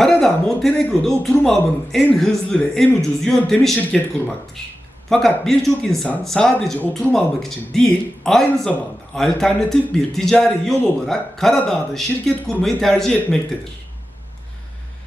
Karadağ, Montenegro'da oturum almanın en hızlı ve en ucuz yöntemi şirket kurmaktır. Fakat birçok insan sadece oturum almak için değil, aynı zamanda alternatif bir ticari yol olarak Karadağ'da şirket kurmayı tercih etmektedir.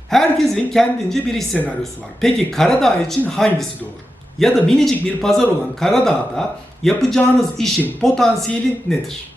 Herkesin kendince bir iş senaryosu var. Peki Karadağ için hangisi doğru? Ya da minicik bir pazar olan Karadağ'da yapacağınız işin potansiyeli nedir?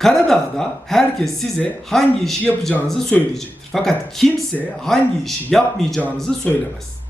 Karadağ'da herkes size hangi işi yapacağınızı söyleyecektir. Fakat kimse hangi işi yapmayacağınızı söylemez.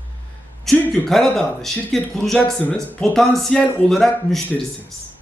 Çünkü Karadağ'da şirket kuracaksınız, potansiyel olarak müşterisiniz.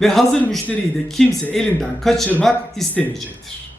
Ve hazır müşteriyi de kimse elinden kaçırmak istemeyecektir.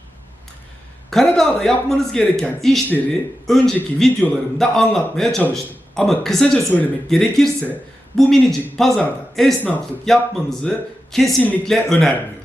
Karadağ'da yapmanız gereken işleri önceki videolarımda anlatmaya çalıştım. Ama kısaca söylemek gerekirse bu minicik pazarda esnaflık yapmanızı kesinlikle önermiyorum.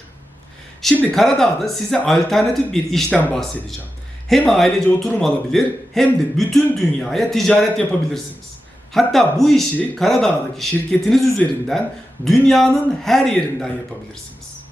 Şimdi Karadağ'da size alternatif bir işten bahsedeceğim. Hem ailece oturum alabilir hem de bütün dünyaya ticaret yapabilirsiniz. Hatta bu işi Karadağ'daki şirketiniz üzerinden dünyanın her yerinden yapabilirsiniz.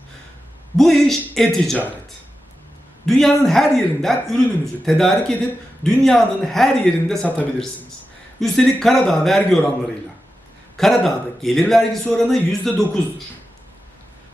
Bu iş e-ticaret. Dünyanın her yerinden ürününüzü tedarik edip dünyanın her yerinde satabilirsiniz. Üstelik Karadağ vergi oranlarıyla. Karadağ'da gelir vergisi oranı %9'dur.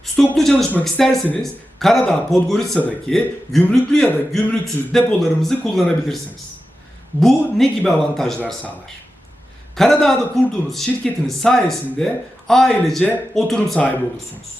Stoklu çalışmak isterseniz Karadağ Podgorica'daki gümrüklü ya da gümrüksüz depolarımızı kullanabilirsiniz. Bu ne gibi avantajlar sağlar? Karadağ'da kurduğunuz şirketiniz sayesinde ailece oturum sahibi olursunuz.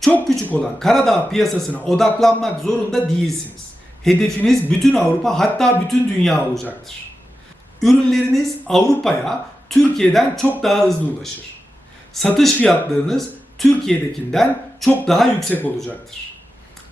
Çok küçük olan Karadağ piyasasına odaklanmak zorunda değilsiniz. Hedefiniz bütün Avrupa hatta bütün dünya olacaktır. Ürünleriniz Avrupa'ya Türkiye'den çok daha hızlı ulaşır. Satış fiyatlarınız Türkiye'dekinden çok daha yüksek olacaktır.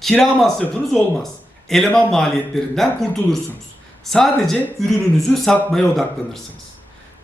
Kira masrafınız olmaz. Eleman maliyetlerinden kurtulursunuz. Sadece ürününüzü satmaya odaklanırsınız.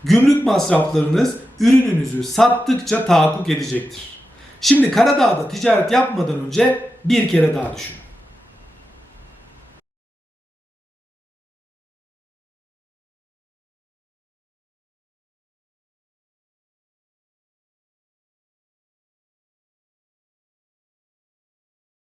Gümrük masraflarınız ürününüzü sattıkça tahakkuk edecektir. Şimdi Karadağ'da ticaret yapmadan önce bir kere daha düşünün.